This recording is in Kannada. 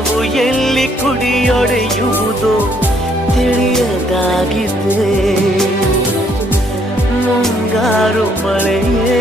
ಒಲವು ಎಲ್ಲಿ ಕುಡಿಯೊಡೆಯುವುದು ತಿಳಿಯದಾಗಿದೆ. ಮುಂಗಾರು ಮಳೆಯೇ